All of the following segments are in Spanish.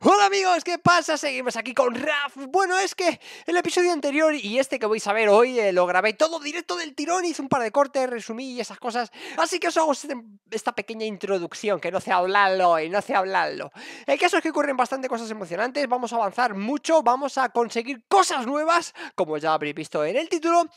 Hola amigos, ¿qué pasa? Seguimos aquí con Raf. Bueno, es que el episodio anterior y este que vais a ver hoy eh, lo grabé todo directo del tirón, hice un par de cortes, resumí y esas cosas. Así que os hago este, esta pequeña introducción, que no sé hablarlo y no sé hablarlo. El caso es que ocurren bastante cosas emocionantes, vamos a avanzar mucho, vamos a conseguir cosas nuevas, como ya habréis visto en el título,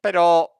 pero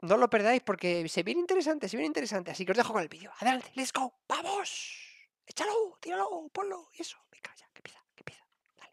no lo perdáis porque se viene interesante, se viene interesante. Así que os dejo con el vídeo. Adelante, let's go, vamos. Échalo, tíralo, ponlo y eso. Venga, ya, que empieza, que empieza. Dale.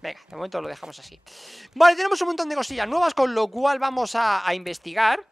Venga, de momento lo dejamos así. Vale, tenemos un montón de cosillas nuevas, con lo cual vamos a, investigar.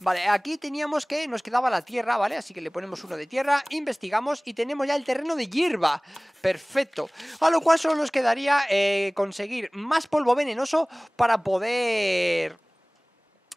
Vale, aquí teníamos que nos quedaba la tierra, ¿vale? Así que le ponemos uno de tierra, investigamos y tenemos ya el terreno de hierba Perfecto, a lo cual solo nos quedaría eh, conseguir más polvo venenoso para poder...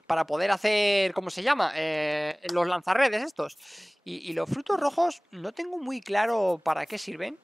Para poder hacer, ¿cómo se llama? Eh, los lanzarredes estos y, los frutos rojos no tengo muy claro para qué sirven.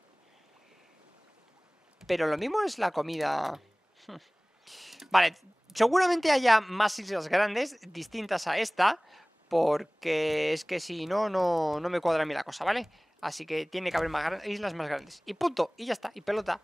Pero lo mismo es la comida... Vale, seguramente haya más islas grandes distintas a esta, porque es que si no, no, no me cuadra a mí la cosa, ¿vale? Así que tiene que haber más islas más grandes. Y punto, y ya está, y pelota,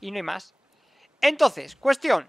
y no hay más. Entonces, cuestión.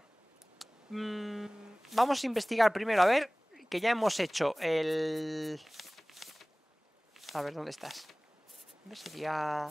Mm, vamos a investigar primero, a ver, que ya hemos hecho el... A ver, ¿dónde estás? ¿Dónde sería...?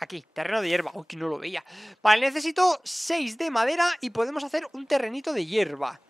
Aquí, terreno de hierba. Uy, que no lo veía. Vale, necesito 6 de madera y podemos hacer un terrenito de hierba.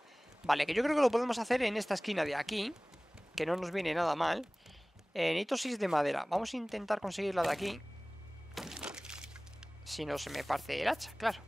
Vale, que yo creo que lo podemos hacer en esta esquina de aquí. Que no nos viene nada mal. Eh, necesito 6 de madera. Vamos a intentar conseguirla de aquí. Si no se me parte el hacha, claro.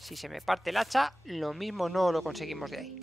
Si se me parte el hacha, lo mismo no lo conseguimos de ahí.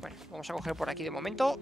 Bueno, vamos a coger por aquí de momento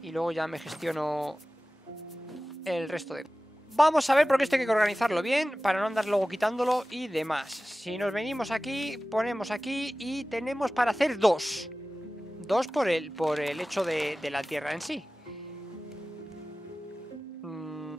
Y luego ya me gestiono El resto de... Vamos a ver porque esto hay que organizarlo bien Para no andar luego quitándolo y demás Si nos venimos aquí, ponemos aquí Y tenemos para hacer dos Dos por el, por el hecho de, la tierra en sí mm.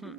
hmm.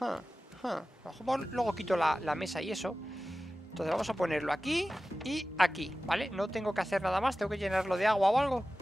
Hmm luego quito la, mesa y eso Entonces vamos a ponerlo aquí y aquí, ¿vale? No tengo que hacer nada más, tengo que llenarlo de agua o algo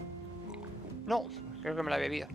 No, creo que me la he bebido.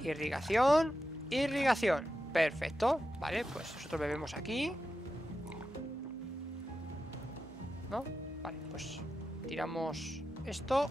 Irrigación, irrigación. Perfecto, vale, pues nosotros bebemos aquí. ¿No? Vale, pues tiramos esto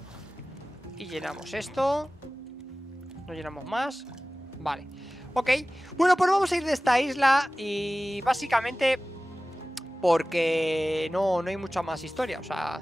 Y llenamos esto. No llenamos más. Vale Ok, bueno, pues vamos a ir de esta isla y básicamente porque no, no hay mucha más historia, o sea,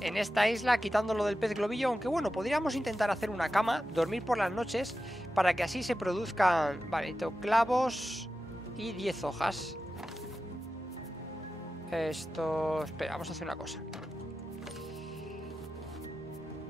en esta isla quitando lo del pez globillo, aunque bueno, podríamos intentar hacer una cama, dormir por las noches, para que así se produzcan, vale, clavos y 10 hojas. Esto, espera, vamos a hacer una cosa.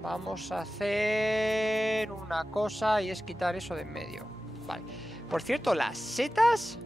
Vamos a hacer una cosa y es quitar eso de en medio. Vale. Por cierto, las setas...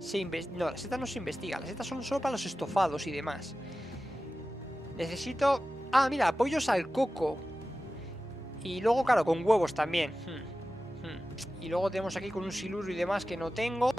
Se no, las setas no se investigan. Las setas son solo para los estofados y demás. Necesito... Ah, mira, apoyos al coco. Y luego, claro, con huevos también. Y luego tenemos aquí con un siluro y demás que no tengo.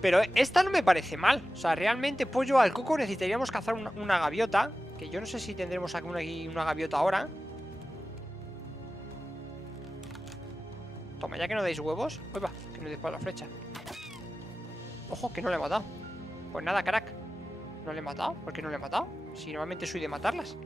Pero esta no me parece mal. O sea, realmente pollo al coco necesitaríamos cazar una, gaviota. Que yo no sé si tendremos aquí una gaviota ahora. Toma, ya que no dais huevos va, que no dispara la flecha Ojo, que no le he matado Pues nada, crack ¿No le he matado? ¿Por qué no le he matado? Si normalmente soy de matarlas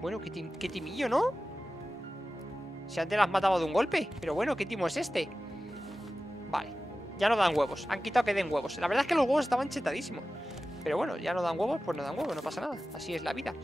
Bueno, qué, timillo, ¿no? Si antes las mataba de un golpe Pero bueno, ¿qué timo es este? Vale, ya no dan huevos. Han quitado que den huevos. La verdad es que los huevos estaban chetadísimos. Pero bueno, ya no dan huevos, pues no dan huevos, no pasa nada. Así es la vida.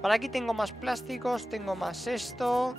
Para aquí tengo más plásticos, tengo más esto.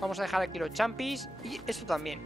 Vamos a dejar aquí los champis Y esto también.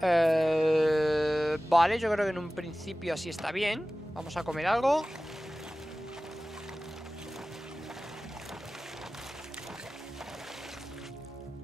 Eh, Vale, yo creo que en un principio así está bien. Vamos a comer algo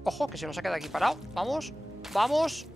Ojo, que se nos ha quedado aquí parado Vamos, vamos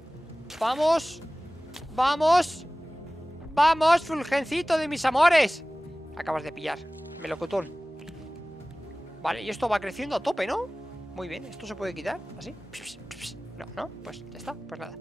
Vamos Vamos Vamos, fulgencito de mis amores Acabas de pillar Melocotón Vale, y esto va creciendo a tope, ¿no? Muy bien, ¿esto se puede quitar? ¿Así? No, no, pues ya está, pues nada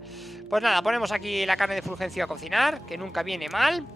Pues nada, ponemos aquí la carne de fulgencio a cocinar Que nunca viene mal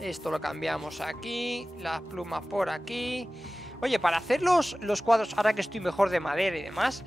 Esto lo cambiamos aquí. Las plumas por aquí. Oye, para hacer los, los cuadros, ahora que estoy mejor de madera y demás...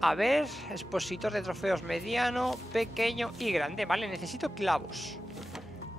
A ver, expositor de trofeos mediano, pequeño y grande Vale, necesito clavos.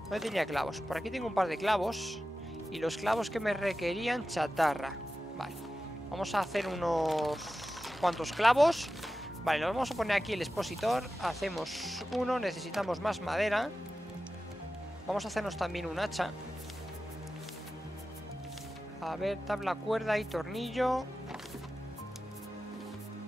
No tenía clavos? Por aquí tengo un par de clavos Y los clavos que me requerían chatarra. Vale, vamos a hacer unos cuantos clavos. Vale, nos vamos a poner aquí el expositor. Hacemos uno, necesitamos más madera. Vamos a hacernos también un hacha A ver, tabla, cuerda y tornillo.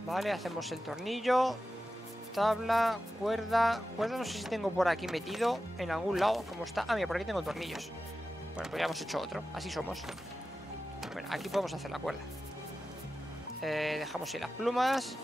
Vale, hacemos el tornillo. Tabla, cuerda. Cuerda no sé si tengo por aquí metido En algún lado, como está. Ah, mira, por aquí tengo tornillos. Bueno, pues ya hemos hecho otro, así somos. Bueno, aquí podemos hacer la cuerda. Eh, Dejamos ahí las plumas.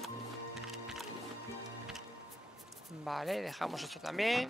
Vale, dejamos esto también.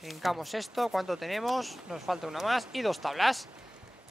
Trincamos esto, ¿cuánto tenemos? Nos falta una más. Y dos tablas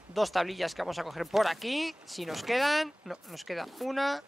Dos tablillas que vamos a coger por aquí. Si nos quedan, no, nos queda una.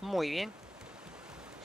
Muy bien.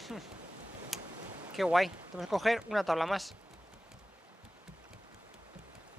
Qué guay. Tenemos que coger una tabla más.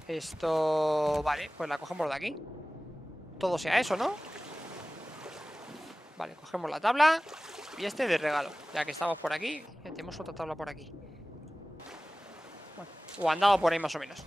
Esto... Vale, pues la cogemos de aquí. Todo sea eso, ¿no? Vale, cogemos la tabla y este de regalo, ya que estamos por aquí Tenemos otra tabla por aquí. O andado por ahí más o menos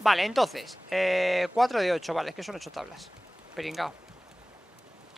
Vale, entonces 4 eh, de 8, vale, es que son 8 tablas. Peringao.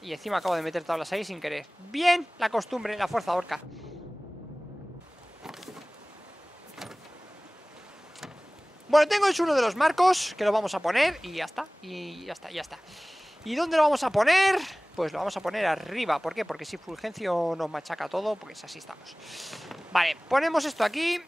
Y encima acabo de meter tablas ahí sin querer. Bien, la costumbre, la fuerza orca. Bueno, tengo hecho uno de los marcos Que lo vamos a poner y ya está Y ya está, ya está. ¿Y dónde lo vamos a poner? Pues lo vamos a poner arriba. ¿Por qué? Porque si Fulgencio nos machaca todo Pues así estamos. Vale, ponemos esto aquí.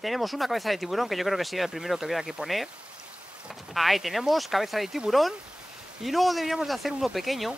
Tenemos una cabeza de tiburón Que yo creo que sería el primero que hubiera que poner Ahí tenemos, cabeza de tiburón. Y luego deberíamos de hacer uno pequeño.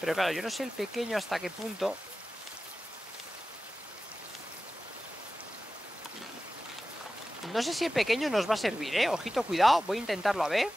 Pero claro, yo no sé el pequeño hasta qué punto. No sé si el pequeño nos va a servir, ¿eh? Ojito, cuidado, voy a intentarlo a ver.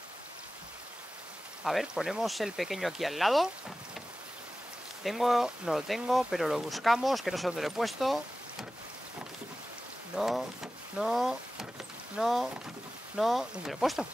A ver, ponemos el pequeño aquí al lado. Tengo, no lo tengo, pero lo buscamos Que no sé dónde lo he puesto. No, no, no, no ¿Dónde lo he puesto?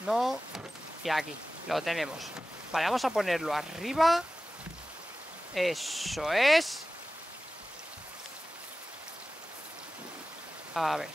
No Y aquí, lo tenemos. Vale, vamos a ponerlo arriba. Eso es. A ver.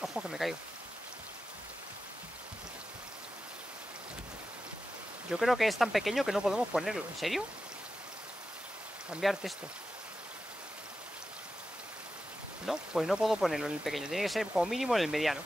Ojo que me caigo. Yo creo que es tan pequeño que no podemos ponerlo ¿En serio? Cambiar texto No, pues no puedo ponerlo en el pequeño. Tiene que ser como mínimo en el mediano.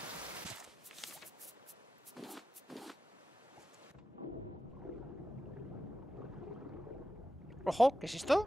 Ojo, ¿qué es esto?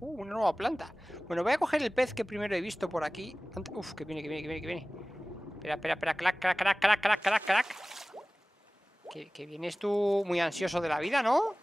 Uh, una nueva planta. Bueno, voy a coger el pez que primero he visto por aquí. Uf, que viene, que viene, que viene, que viene. Espera, espera, espera, clac, clac, clac, clac, clac, clac, clac. Que, que vienes tú muy ansioso de la vida, ¿no?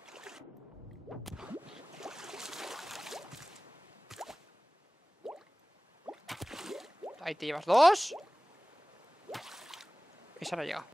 Ahí te llevas dos. Esa no llega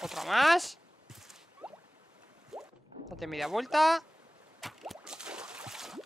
Otra más. Date media vuelta.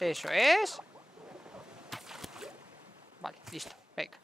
Eso es. Vale, listo, venga.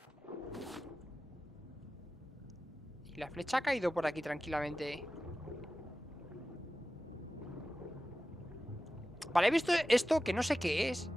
Y la flecha ha caído por aquí tranquilamente. Vale, he visto esto que no sé qué es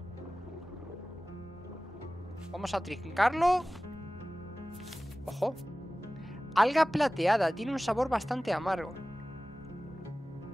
Vamos a trincarlo. Ojo. Alga plateada, tiene un sabor bastante amargo.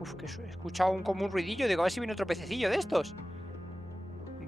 Uf, que he escuchado un, como un ruidillo Digo, a ver si viene otro pececillo de estos.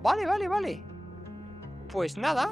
Vale, vale, vale. Pues nada.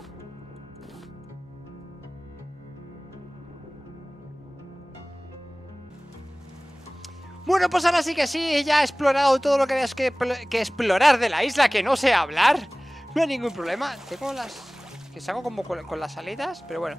Bueno, pues ahora sí que sí, ya he explorado todo lo que había que, que, explorar de la isla, que no sé hablar. No hay ningún problema. Tengo las... que salgo como con, las aletas, pero bueno.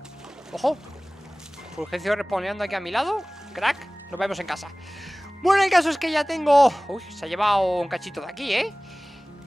¡Ojo! Fulgencio respondiendo aquí a mi lado. Crack, nos vemos en casa. Bueno, el caso es que ya tengo... Uy, se ha llevado un cachito de aquí, ¿eh?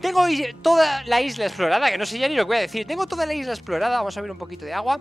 Tengo toda la isla explorada, que no sé ya ni lo que voy a decir Tengo toda la isla explorada, vamos a ver un poquito de agua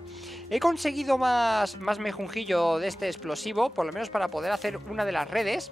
He conseguido más, más mejunjillo de este explosivo Por lo menos para poder hacer una de las redes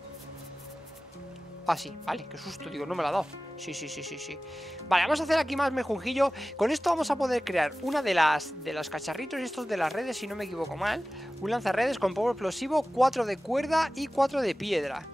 Ah, sí, vale, qué susto, digo, no me la ha dado. Sí, sí, sí, sí, sí. Vale, vamos a hacer aquí más mejunjillo. Con esto vamos a poder crear una de las de los cacharritos estos de las redes, si no me equivoco mal. Un lanzarredes con polvo explosivo, cuatro de cuerda y cuatro de piedra.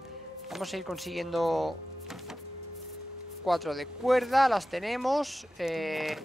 Vamos a ir consiguiendo cuatro de cuerda, las tenemos eh...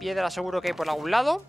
Piedra seguro que hay por algún lado.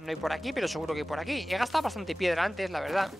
No hay por aquí, pero seguro que hay por aquí. He gastado bastante piedra antes, la verdad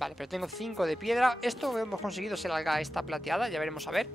Vale, pero tengo 5 de piedra. Esto hemos conseguido ser alga esta plateada Ya veremos a ver.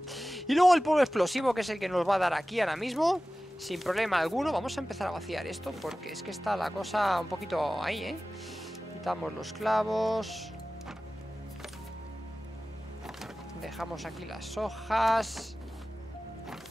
Y luego el polvo explosivo, que es el que nos va a dar aquí ahora mismo. Sin problema alguno. Vamos a empezar a vaciar esto Porque es que está la cosa un poquito ahí, ¿eh? Quitamos los clavos. Dejamos aquí las hojas.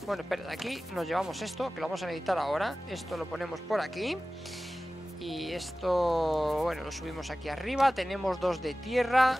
Bueno, espera, de aquí nos llevamos esto Que lo vamos a necesitar ahora. Esto lo ponemos por aquí y esto, bueno, lo subimos aquí arriba. Tenemos dos de tierra.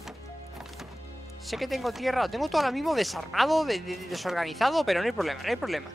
Sé que tengo tierra, lo tengo todo ahora mismo desarmado, desorganizado Pero no hay problema, no hay problema.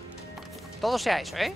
Todo sea eso, ¿eh?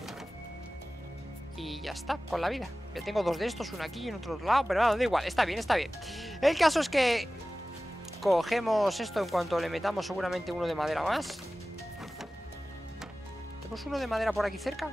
Y ya está, con la vida. Ya tengo dos de estos, uno aquí y en otro lado Pero nada, da igual, está bien, está bien. El caso es que Cogemos esto en cuanto le metamos seguramente uno de madera más. ¿Tenemos uno de madera por aquí cerca?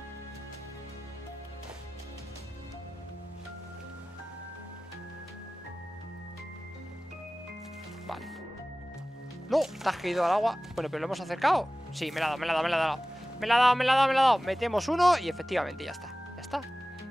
Te caído al agua. Bueno, pero lo hemos acercado. Sí, me la ha dado, me la ha dado, me la ha dado. Me la ha dado, me la ha dado, me la ha dado. Metemos uno y efectivamente ya está. Ya está.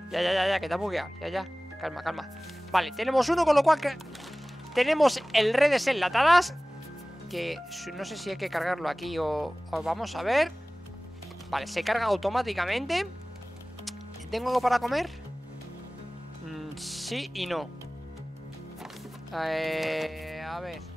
Ya, ya, ya, ya, que te ha bugueado. Ya, ya. Calma, calma. Vale, tenemos uno, con lo cual que... Tenemos el redes enlatadas Que no sé si hay que cargarlo aquí o, Vamos a ver. Vale, se carga automáticamente. ¿Tengo algo para comer? Mm, sí y no. Eh, A ver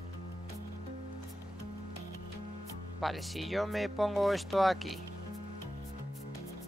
Vale, si yo me pongo esto aquí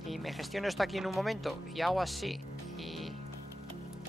Y me gestiono esto aquí en un momento Y hago así Y,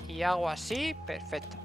y hago así Perfecto.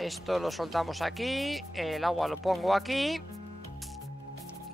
Esto lo soltamos aquí El agua lo pongo aquí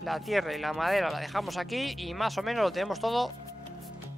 La tierra y la madera la dejamos aquí Y más o menos lo tenemos todo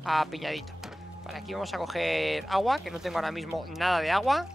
Apiñadito. Vale, aquí vamos a coger agua Que no tengo ahora mismo nada de agua.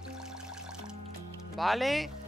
Vale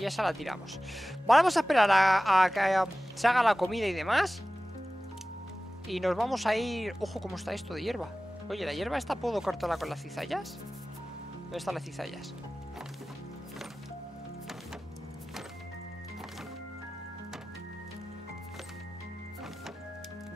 y esa la tiramos Vamos a esperar a, que se haga la comida y demás Y nos vamos a ir... Ojo, cómo está esto de hierba Oye, ¿la hierba esta puedo cortarla con las cizallas? ¿Dónde están las cizallas?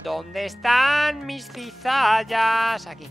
¿Dónde están mis cizallas? Aquí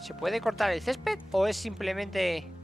¿Se puede cortar el césped? ¿O es simplemente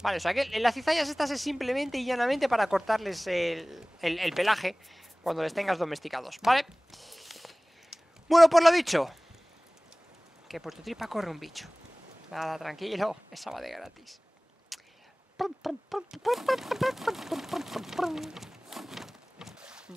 Vale, o sea que las cizallas estas es simplemente y llanamente para cortarles el, pelaje cuando les tengas domesticados, ¿vale? Bueno, por lo dicho Que por tu tripa corre un bicho. Nada, tranquilo, esa va de gratis.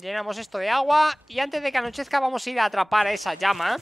Llenamos esto de agua Y antes de que anochezca vamos a ir a atrapar a esa llama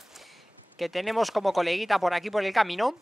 Que tenemos como coleguita por aquí por el camino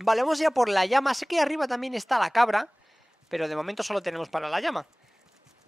Vale, vamos ya por la llama. Sé que arriba también está la cabra, pero de momento solo tenemos para la llama.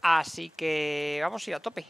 Así que vamos a ir a tope.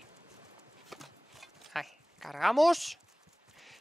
Ahí, cargamos.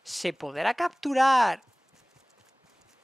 ¿Se podrá capturar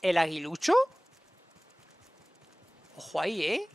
el aguilucho? Ojo ahí, ¿eh?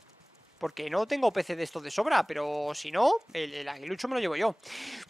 Porque no tengo PC de estos de sobra, pero si no, el, aguilucho me lo llevo yo.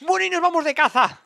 Bueno, y nos vamos de caza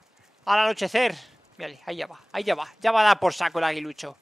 al anochecer. Mírale, ahí ya va, ahí ya va. Ya va a dar por saco el aguilucho.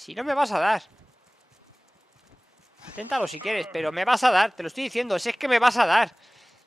Si no me vas a dar. Inténtalo si quieres, pero me vas a dar Te lo estoy diciendo, si es que me vas a dar.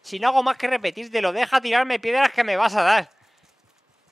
Si no hago más que repetir, te lo deja tirarme piedras que me vas a dar.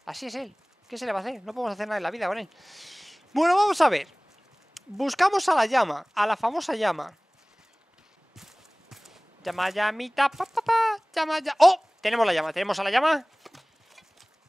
Así es él. ¿Qué se le va a hacer? No podemos hacer nada en la vida con él. Bueno, vamos a ver. Buscamos a la llama, a la famosa llama. Llama, llamita, pa, pa, pa, llama, llama ¡Oh! Tenemos la llama, tenemos a la llama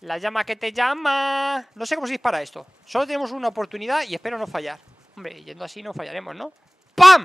la llama que te llama... No sé cómo se dispara esto. Solo tenemos una oportunidad y espero no fallar. Hombre, yendo así no fallaremos, ¿no? ¡Pam!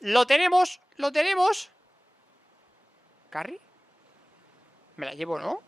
¡Lo tenemos! ¡Lo tenemos! ¿Carry? Me la llevo, ¿no?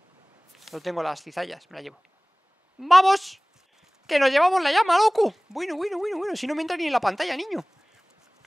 No tengo las cizallas, me la llevo ¡Vamos! ¡Que nos llevamos la llama, loco! Bueno, bueno, bueno, bueno Si no me entra ni en la pantalla, niño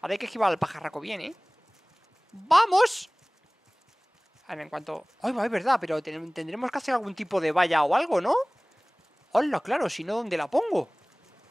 Ahora hay que esquivar al pajarraco bien, ¿eh? ¡Vamos! En cuanto... Ay, es verdad, pero tendremos que hacer algún tipo de valla o algo, ¿no? Hola, claro, si no, ¿dónde la pongo?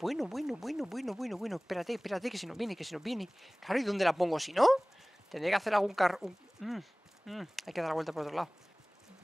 Bueno, bueno, bueno, bueno, bueno, bueno. Espérate, espérate, que se nos viene, que se nos viene. Claro, ¿y dónde la pongo si no? Tendré que hacer algún carro... Mm, mm, hay que dar la vuelta por otro lado.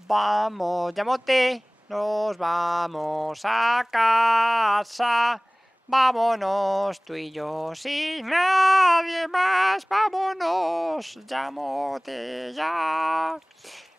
Vamos, llamote. Nos vamos a casa. Vámonos tú y yo, sin nadie más, vámonos, llamote ya.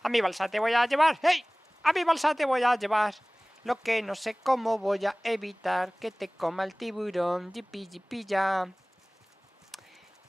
A mi balsa te voy a llevar, ¡hey! A mi balsa te voy a llevar. Lo que no sé cómo voy a evitar que te coma el tiburón, yipi ya.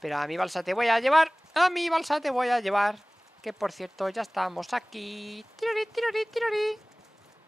Pero a mi balsa te voy a llevar, a mi balsa te voy a llevar. Que por cierto ya estamos aquí. Tirori, tirori, tirori.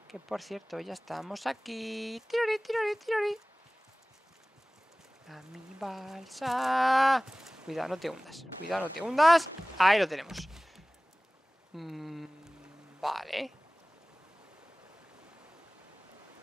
Que por cierto ya estamos aquí. Tirori, tirori, tirori. A mi balsa. Cuidado, no te hundas. Cuidado, no te hundas. Ahí lo tenemos. Mm, vale.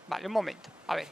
Vale, un momento. A ver.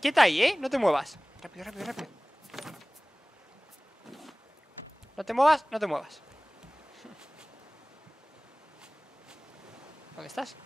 Quieta ahí, ¿eh? No te muevas. Rápido, rápido, rápido. No te muevas, no te muevas. ¿Dónde estás?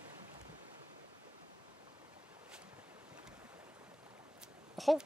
¡Ojo!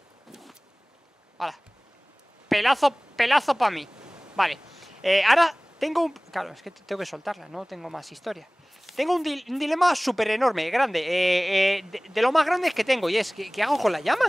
Pelazo, pelazo para mí. Vale. Eh, ahora tengo un... Claro, es que tengo que soltarla, no tengo más historia. Tengo un, dilema súper enorme, grande. Eh, eh, de, lo más grande que tengo. Y es, ¿qué, hago con la llama?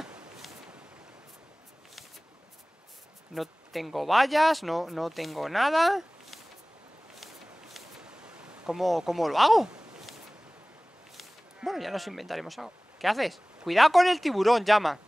No tengo vallas, no, no tengo nada. ¿Cómo, ¿Cómo lo hago? Bueno, ya nos inventaremos algo. ¿Qué haces? Cuidado con el tiburón, llama.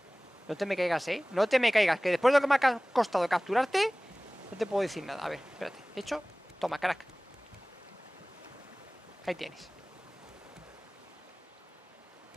No te me caigas, ¿eh? No te me caigas, que después de lo que me ha costado capturarte No te puedo decir nada. A ver, espérate. De hecho, toma, crack. Ahí tienes.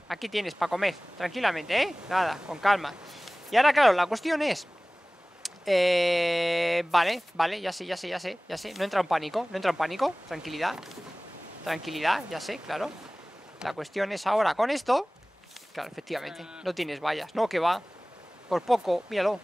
Aquí tienes para comer Tranquilamente, ¿eh? Nada, con calma. Y ahora, claro, la cuestión es eh, Vale, vale, ya sé, ya sé, ya sé Ya sé, no entra en pánico No entra en pánico, tranquilidad Tranquilidad, ya sé, claro. La cuestión es ahora con esto. Claro, efectivamente No tienes vallas, no, que va por poco, míralo.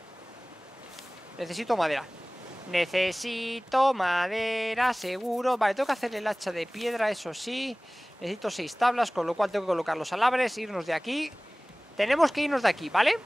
Necesito madera. Necesito madera, seguro. Vale, tengo que hacer el hacha de piedra, eso sí. Necesito seis tablas, con lo cual tengo que colocar los alabres Irnos de aquí. Tenemos que irnos de aquí, ¿vale?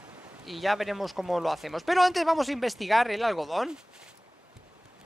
Y ya veremos cómo lo hacemos. Pero antes vamos a investigar el algodón.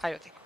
Ahí lo tengo.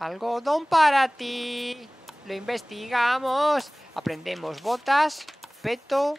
Algodón para ti. Lo investigamos. Aprendemos botas Peto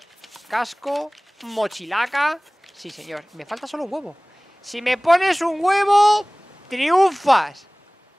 Casco Mochilaca Sí, señor. Me falta solo un huevo. Si me pones un huevo, triunfas.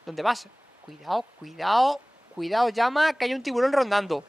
¿Dónde vas? Cuidado, cuidado, cuidado, llama, que hay un tiburón rondando.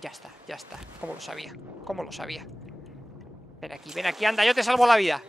ya está, ya está. ¿Cómo lo sabía? ¿Cómo lo sabía? Ven aquí, ven aquí, anda, yo te salvo la vida.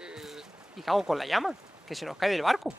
¿Y cago con la llama? Que se nos cae del barco.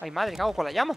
Ay, madre, cago con la llama.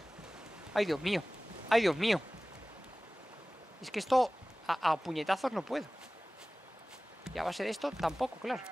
Ay, Dios mío. Ay, Dios mío. Es que esto a puñetazos no puedo. Y a base de esto, tampoco, claro.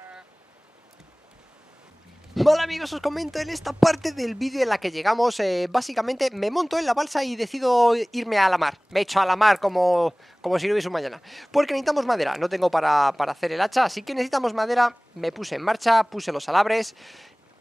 Vale amigos, os comento en esta parte del vídeo en la que llegamos eh, Básicamente me monto en la balsa y decido irme a la mar Me echo a la mar como, como si no hubiese un mañana Porque necesitamos madera, no tengo para, para hacer el hacha Así que necesitamos madera, me puse en marcha, puse los alabres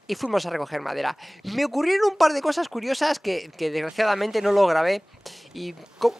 y fuimos a recoger madera. Me ocurrieron un par de cosas curiosas que, desgraciadamente no lo grabé. Y,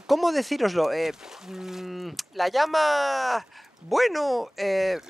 ¿cómo, deciroslo? Eh, mm, la llama bueno, eh,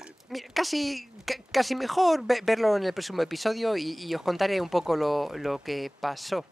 casi, casi mejor verlo en el próximo episodio y, os contaré un poco lo, que pasó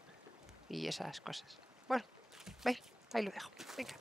y esas cosas. Bueno, ahí lo dejo. Venga,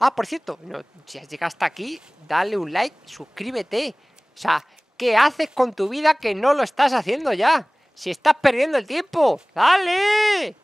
Ah, por cierto, si has llegado hasta aquí, dale un like, suscríbete. O sea, ¿qué haces con tu vida que no lo estás haciendo ya? Si estás perdiendo el tiempo, ¡dale!